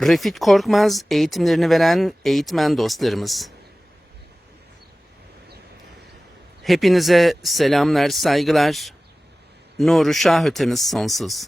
Refik Korkmaz eğitimlerini veren eğitmen dostlarımız. Hepinize selamlar, saygılar. Nuru Şah ötemiz sonsuz.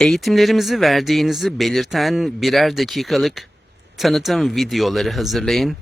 Eğitimlerimizi verdiğinizi belirten birer dakikalık tanıtım videoları hazırlayın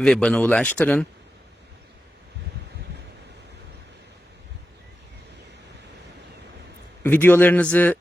ve bana ulaştırın. Videolarınızı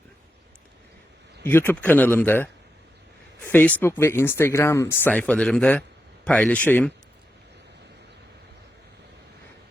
YouTube kanalımda, Facebook ve Instagram sayfalarımda paylaşayım.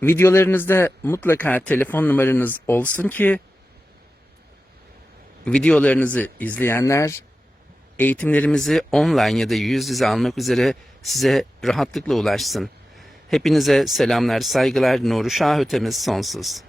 Videolarınızda mutlaka telefon numaranız olsun ki videolarınızı izleyenler eğitimlerimizi online ya da yüz yüze almak üzere size rahatlıkla ulaşsın. Hepinize selamlar, saygılar, Nuru Şah ötemiz sonsuz.